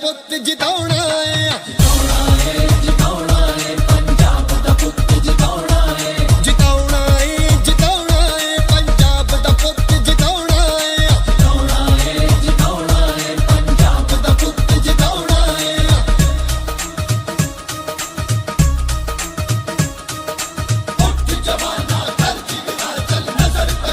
ਪੁੱਤ ਜਿਤਾਉਣਾ ਏ।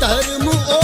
धर्म और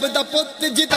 ਪੰਜਾਬ ਦਾ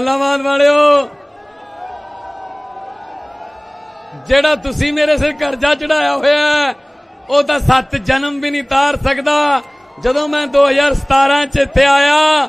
ਜਲਾਲਾਬਾਦ ਵਾਲਿਓ, ਜਿਹੜਾ ਤੁਸੀਂ ਮੇਰੇ ਸਿਰ ਕਰਜ਼ਾ ਚੜਾਇਆ ਹੋਇਆ ਉਹ ਤਾਂ ਸੱਤ ਜਨਮ ਵੀ ਨਹੀਂ ਤਾਰ ਸਕਦਾ। ਜਦੋਂ ਮੈਂ 2017 ਚ ਇੱਥੇ ਆਇਆ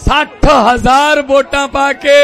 60000 ਵੋਟਾਂ ਪਾ ਕੇ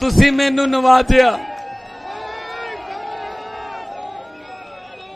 ਤੁਸੀਂ ਮੈਨੂੰ ਨਵਾਜਿਆ।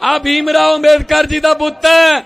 ਆ ਭੀਮ ਰਾਓ ਅੰਬੇਦਕਰ ਜੀ ਦਾ ਪੁੱਤ ਹੈ,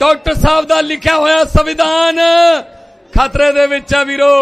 ਡਾਕਟਰ ਸਾਹਿਬ ਦਾ ਲਿਖਿਆ ਹੋਇਆ ਸੰਵਿਧਾਨ। ਖਤਰੇ ਦੇ ਵਿੱਚ ਆ ਵੀਰੋ।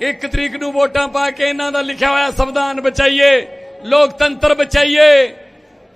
ਇੱਕ ਤਰੀਕ ਨੂੰ ਵੋਟਾਂ ਪਾ ਕੇ ਇਹਨਾਂ ਦਾ ਲਿਖਿਆ ਹੋਇਆ ਸੰਵਿਧਾਨ ਬਚਾਈਏ, ਲੋਕਤੰਤਰ ਬਚਾਈਏ।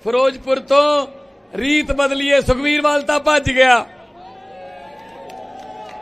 ਫਿਰੋਜ਼ਪੁਰ ਤੋਂ ਰੀਤ ਬਦਲੀਏ ਸੁਖਵੀਰ ਤਾਂ ਭੱਜ ਗਿਆ।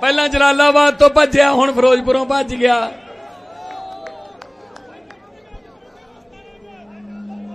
ਪਹਿਲਾਂ ਜਲਾਲਾਬਾਦ ਤੋਂ ਭੱਜਿਆ, ਹੁਣ ਫਿਰੋਜ਼ਪੁਰੋਂ ਭੱਜ ਗਿਆ।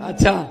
ਅੱਛਾ।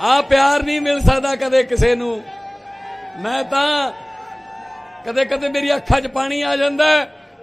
ਆ ਪਿਆਰ ਨਹੀਂ ਮਿਲ ਸਕਦਾ ਕਦੇ ਕਿਸੇ ਨੂੰ। ਮੈਂ ਤਾਂ ਕਦੇ ਕਦੇ ਮੇਰੀ ਅੱਖਾਂ 'ਚ ਪਾਣੀ ਆ ਜਾਂਦਾ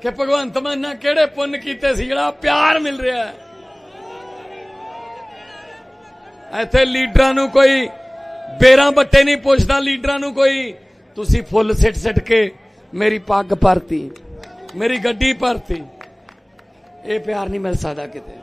ਕਿ ਭਗਵੰਤ ਮਾਨ ਨੇ ਕਿਹੜੇ ਪੁੰਨ ਕੀਤੇ ਸੀ ਜਿਹੜਾ ਪਿਆਰ ਮਿਲ ਰਿਹਾ ਹੈ। ਇੱਥੇ ਲੀਡਰਾਂ ਨੂੰ ਕੋਈ ਬੇਰਾਂ ਬੱਟੇ ਨਹੀਂ ਪੁੱਛਦਾ, ਲੀਡਰਾਂ ਨੂੰ ਕੋਈ ਤੁਸੀਂ ਫੁੱਲ ਸਿੱਟ ਸਿੱਟ ਕੇ ਮੇਰੀ ਪੱਗ ਭਰਤੀ, ਮੇਰੀ ਗੱਡੀ ਭਰਤੀ, ਇਹ ਪਿਆਰ ਨਹੀਂ ਮਿਲ ਸਕਦਾ ਕਿਤੇ।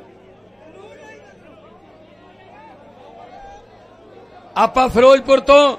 ਆਪਾਂ ਫਿਰੋਜ਼ਪੁਰ ਤੋਂ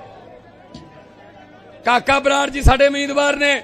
ਕਾਕਾ ਬਰਾੜ ਜੀ ਸਾਡੇ ਉਮੀਦਵਾਰ ਨੇ।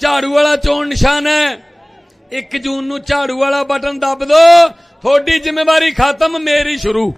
ਝਾੜੂ ਵਾਲਾ ਚੋਣ ਨਿਸ਼ਾਨ ਹੈ। 1 ਜੂਨ ਨੂੰ ਝਾੜੂ ਵਾਲਾ ਬਟਨ ਦੱਬ ਦੋ। ਤੁਹਾਡੀ ਜ਼ਿੰਮੇਵਾਰੀ ਖਤਮ, ਮੇਰੀ ਸ਼ੁਰੂ।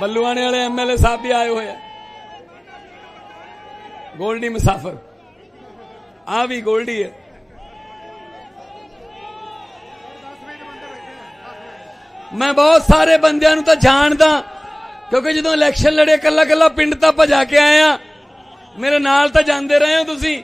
ਬੱਲੂਆਣੇ ਵਾਲੇ ਐਮਐਲਏ ਸਾਹਿਬ ਵੀ ਆਏ ਹੋਏ ਆ। ਗੋਲਡੀ ਮੁਸਾਫਰ। ਆ ਵੀ ਗੋਲਡੀ ਹੈ। ਮੈਂ ਬਹੁਤ ਸਾਰੇ ਬੰਦਿਆਂ ਨੂੰ ਤਾਂ ਜਾਣਦਾ, ਕਿਉਂਕਿ ਜਦੋਂ ਇਲੈਕਸ਼ਨ ਲੜੇ ਕੱਲਾ ਕੱਲਾ ਪਿੰਡ ਤਾਂ ਭਜਾ ਕੇ ਆਏ ਆਇਆ ਮੇਰੇ ਨਾਲ ਤਾਂ ਜਾਂਦੇ ਰਹੇ ਹੋ ਤੁਸੀਂ।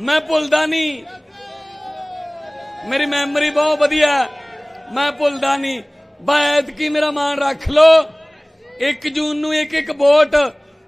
ਮੈਂ ਭੁੱਲਦਾ ਨਹੀਂ। ਮੇਰੀ ਮੈਮਰੀ ਬਹੁਤ ਵਧੀਆ ਮੈਂ ਭੁੱਲਦਾ ਨਹੀਂ। ਬਾਇਦ ਕੀ ਮੇਰਾ ਮਾਣ ਰੱਖ ਲਓ। 1 ਜੂਨ ਨੂੰ ਇੱਕ ਇੱਕ ਵੋਟ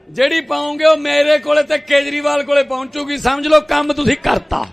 ਜਿਹੜੀ ਪਾਉਂਗੇ ਉਹ ਮੇਰੇ ਕੋਲੇ ਤੇ ਕੇਜਰੀਵਾਲ ਕੋਲੇ ਪਹੁੰਚੂਗੀ। ਸਮਝ ਲਓ ਕੰਮ ਤੁਸੀਂ ਕਰਤਾ।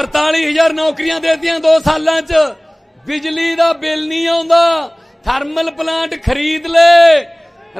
ਤਰਤਾਲੀ ਹਜ਼ਾਰ ਨੌਕਰੀਆਂ ਦੇਤੀਆਂ 2 ਸਾਲਾਂ 'ਚ। ਬਿਜਲੀ ਦਾ ਬਿੱਲ ਨਹੀਂ ਆਉਂਦਾ। ਥਰਮਲ ਪਲਾਂਟ ਖਰੀਦ ਲੈ।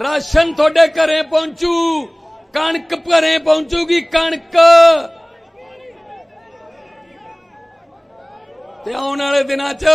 ਰਾਸ਼ਨ ਤੁਹਾਡੇ ਘਰੇ ਪਹੁੰਚੂ। ਕਣਕ ਘਰੇ ਪਹੁੰਚੂਗੀ, ਕਣਕ। ਤੇ ਆਉਣ ਵਾਲੇ ਦਿਨਾਂ 'ਚ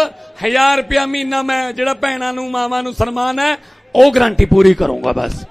1000 ਰੁਪਿਆ ਮਹੀਨਾ ਮੈਂ, ਜਿਹੜਾ ਭੈਣਾਂ ਨੂੰ, ਮਾਵਾਂ ਨੂੰ ਸਨਮਾਨ ਹੈ, ਉਹ ਗਰੰਟੀ ਪੂਰੀ ਕਰੂੰਗਾ ਬਸ।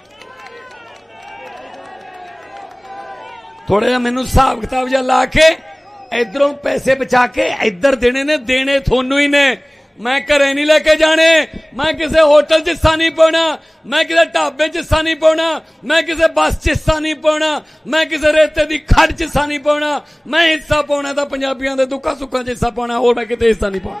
ਥੋੜਾ ਜਿਹਾ ਮੈਨੂੰ ਹਿਸਾਬ ਕਿਤਾਬ ਜਿਹਾ ਲਾ ਕੇ ਇਧਰੋਂ ਪੈਸੇ ਬਚਾ ਕੇ ਇੱਧਰ ਦੇਣੇ ਨੇ, ਦੇਣੇ ਤੁਹਾਨੂੰ ਹੀ ਨੇ। ਮੈਂ ਘਰੇ ਨਹੀਂ ਲੈ ਕੇ ਜਾਣੇ। ਮੈਂ ਕਿਸੇ ਹੋਟਲ 'ਚ ਹਿੱਸਾ ਨਹੀਂ ਪਾਉਣਾ। ਮੈਂ ਕਿਸੇ ਢਾਬੇ 'ਚ ਹਿੱਸਾ ਨਹੀਂ ਪਾਉਣਾ। ਮੈਂ ਕਿਸੇ ਬੱਸ 'ਚ ਹਿੱਸਾ ਨਹੀਂ ਪਾਉਣਾ। ਮੈਂ ਕਿਸੇ ਰੇਤੇ ਦੀ ਖੱਡ 'ਚ ਹਿੱਸਾ ਨਹੀਂ ਪਾਉਣਾ। ਮੈਂ ਹਿੱਸਾ ਪਾਉਣਾ ਤਾਂ ਪੰਜਾਬੀਆਂ ਦੇ ਦੁੱਖਾਂ ਸੁੱਖਾਂ 'ਚ ਹਿੱਸਾ ਪਾਉਣਾ, ਹੋਰ ਮੈਂ ਕਿਤੇ ਹਿੱਸਾ ਨਹੀਂ ਪਾਉਣਾ।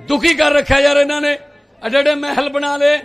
ਦੁਖੀ ਕਰ ਰੱਖਿਆ ਯਾਰ ਇਹਨਾਂ ਨੇ। ਐਡੇ ਐਡੇ ਮਹਿਲ ਬਣਾ ਲਏ,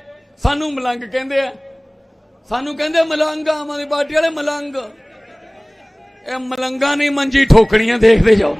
ਸਾਨੂੰ ਮਲੰਗ ਕਹਿੰਦੇ ਆ। ਸਾਨੂੰ ਕਹਿੰਦੇ ਮਲੰਗ ਆਮ ਆਦਮੀ ਪਾਰਟੀ ਵਾਲੇ ਮਲੰਗ। ਇਹ ਮਲੰਗਾ ਨਹੀਂ, ਮੰਜੀ ਠੋਕਣੀਆਂ, ਦੇਖਦੇ ਜਾਓ।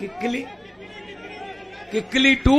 ਕਿੱਕਲੀ ਕਿੱਕਲੀ ਟੂ?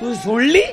ਤੂੰ ਸੁਣ ਲਈ?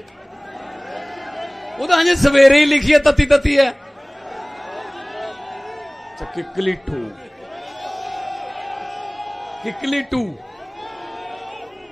ਉਹ ਤਾਂ ਹਜੇ ਸਵੇਰੇ ਹੀ ਲਿਖੀ ਹੈ ਤਤੀ ਤਤੀ ਹੈ। ਅੱਛਾ, ਕਿੱਕਲੀ 2 ਕਿੱਕਲੀ 2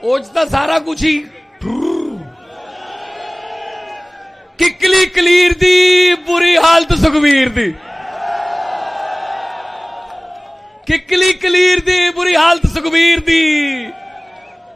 ਉਹ ਤਾਂ ਸਾਰਾ ਕੁਝ ਹੀ। ਕਿੱਕਲੀ ਕਲੀਰ ਦੀ, ਬੁਰੀ ਹਾਲਤ ਸੁਖਵੀਰ ਦੀ। ਕਿੱਕਲੀ ਕਲੀਰ ਦੀ, ਬੁਰੀ ਹਾਲਤ ਸੁਖਵੀਰ ਦੀ।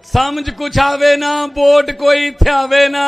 ਸਮਝ ਕੁਛ ਆਵੇ ਨਾ ਵੋਟ ਕੋਈ ਇੱਥੇ ਆਵੇ ਨਾ।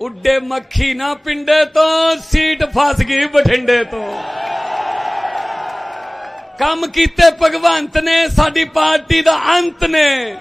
ਉੱਡੇ ਮੱਖੀ ਨਾ ਪਿੰਡੇ ਤੋਂ, ਸੀਟ ਫਸ ਗਈ ਬਠਿੰਡੇ ਤੋਂ। ਕੰਮ ਕੀਤੇ ਭਗਵੰਤ ਨੇ, ਸਾਡੀ ਪਾਰਟੀ ਦਾ ਅੰਤ ਨੇ।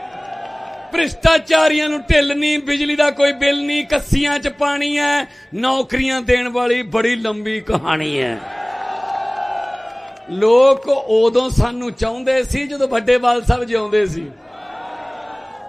ਭ੍ਰਿਸ਼ਟਾਚਾਰੀਆਂ ਨੂੰ ਢਿੱਲ ਨਹੀਂ, ਬਿਜਲੀ ਦਾ ਕੋਈ ਬਿੱਲ ਨਹੀਂ, ਕੱਸੀਆਂ 'ਚ ਪਾਣੀ ਹੈ, ਨੌਕਰੀਆਂ ਦੇਣ ਵਾਲੀ ਬੜੀ ਲੰਬੀ ਕਹਾਣੀ ਹੈ। ਲੋਕ ਉਦੋਂ ਸਾਨੂੰ ਚਾਹੁੰਦੇ ਸੀ ਜਦੋਂ ਵੱਡੇਵਾਲ ਸਾਹਿਬ ਜਿਉਂਦੇ ਸੀ।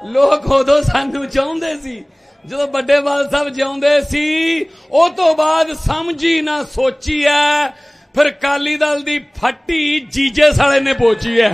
ਲੋਕ ਉਦੋਂ ਸਾਨੂੰ ਚਾਹੁੰਦੇ ਸੀ ਜਦੋਂ ਵੱਡੇਵਾਲ ਸਾਹਿਬ ਜਿਉਂਦੇ ਸੀ, ਉਹ ਤੋਂ ਬਾਅਦ ਸਮਝੀ ਨਾ ਸੋਚੀ ਐ ਫਿਰ ਕਾਲੀ ਦਲ ਦੀ ਫੱਟੀ ਜੀਜੇ ਸਾਲੇ ਨੇ ਪੋਚੀ ਐ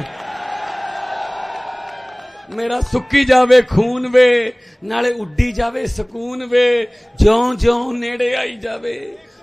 ਮੇਰਾ ਸੁੱਕੀ ਜਾਵੇ, ਖੂਨ ਵੇ, ਨਾਲੇ ਉੱਡੀ ਜਾਵੇ, ਸਕੂਨ ਵੇ, ਜਿਉਂ ਜਿਉਂ ਨੇੜੇ ਆਈ ਜਾਵੇ,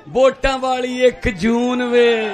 ਵੋਟਾਂ ਵਾਲੀ ਇੱਕ ਜੂਨ ਵੇ।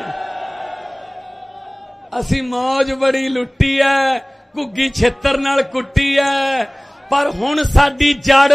ਅਸੀਂ ਮੌਜ ਬੜੀ ਲੁੱਟੀ ਐ, ਘੁੱਗੀ ਛੇਤਰ ਨਾਲ ਕੁੱਟੀ ਐ, ਪਰ ਹੁਣ ਸਾਡੀ ਜੜ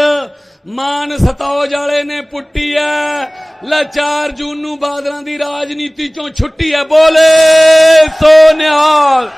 ਮਾਨ ਸਤੌਜ ਵਾਲੇ ਨੇ ਪੁੱਟੀ ਐ। ਲਾਚਾਰ ਜੂਨ ਨੂੰ ਬਾਦਲਾਂ ਦੀ ਰਾਜਨੀਤੀ ਚੋਂ ਛੁੱਟੀ ਐ। ਬੋਲੇ ਸੋ ਨਿਹਾਲ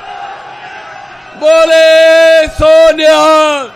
ਬੋਲੇ ਸੋ ਨਿਹਾਲ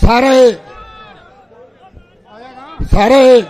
ਸਾਰੇ ਸਾਰੇ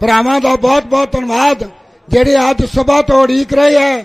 ਭਰਾਵਾਂ ਦਾ ਬਹੁਤ ਬਹੁਤ ਧੰਨਵਾਦ। ਜਿਹੜੇ ਅੱਜ ਸਵੇਰ ਤੋਂ ਉਡੀਕ ਰਹੇ ਹੈ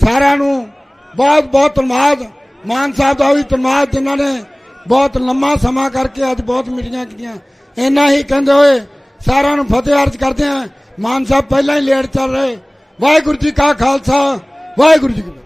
ਸਾਰਿਆਂ ਨੂੰ ਬਹੁਤ ਬਹੁਤ ਧੰਨਵਾਦ। ਮਾਨ ਸਾਹਿਬ ਦਾ ਵੀ ਧੰਨਵਾਦ ਜਿਨ੍ਹਾਂ ਨੇ ਬਹੁਤ ਲੰਮਾ ਸਮਾਂ ਕਰਕੇ ਅੱਜ ਬਹੁਤ ਮੀਟਿੰਗਾਂ ਕੀਤੀਆਂ। ਇੰਨਾ ਹੀ ਕਹਿੰਦੇ ਹੋਏ ਸਾਰਿਆਂ ਨੂੰ ਫਤਿਹ ਅਰਜ਼ ਕਰਦੇ ਹਾਂ। ਮਾਨ ਸਾਹਿਬ ਪਹਿਲਾਂ ਹੀ ਲੇਟ ਚੱਲ ਰਹੇ। ਵਾਹਿਗੁਰੂ ਜੀ ਕਾ ਖਾਲਸਾ, ਵਾਹਿਗੁਰੂ ਜੀ ਕੀ ਫਤਿਹ।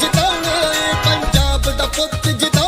ਜਿਤਾਉਣਾ ਪੰਜਾਬ ਦਾ ਪੁੱਤ ਜਿਤਾਉਣਾ